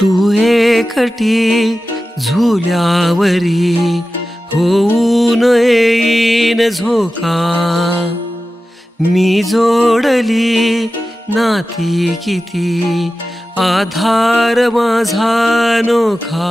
तू एकटी झुल्यावरी होऊन येईन झोका. मी जोडली नाती किती आधार माझा नोखा.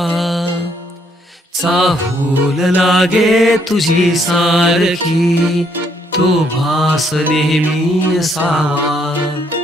चाहूल लागे तुझी सारखी तो भास नेहमी सावा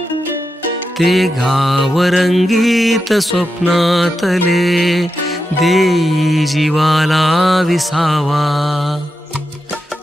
ते गाव रंगीत स्वप्नातले देई जीवाला विसावा.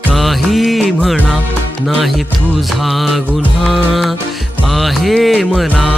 काही म्हणा नाही तुझा गुन्हा आहे मला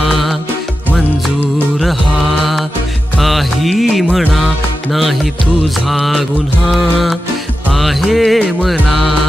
मंजूर हा. काही म्हणा नाही तुझा गुन्हा आहे मला